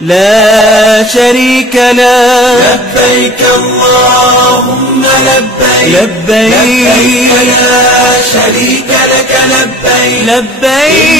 لا شريك لك لبيك اللهم لبيك. لبيك. لا شريك لك. لبيك. لبيك.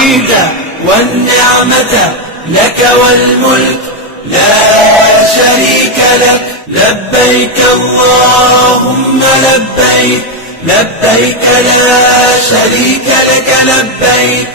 الحمد والنعمة لك والملك. لا شريك لك. لبيك اللهم لبيك. لبيك لا شريك لك. لبيك.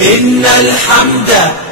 إن الحمد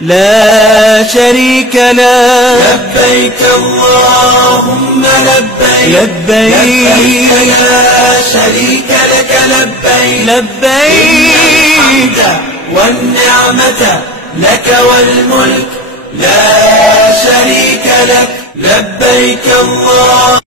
لا شريك لك لبيك اللهم لبيك. لبيك لا شريك لك. لبيك. لبيك. الحمد والنعمة لك والملك. لا شريك لك. لبيك الله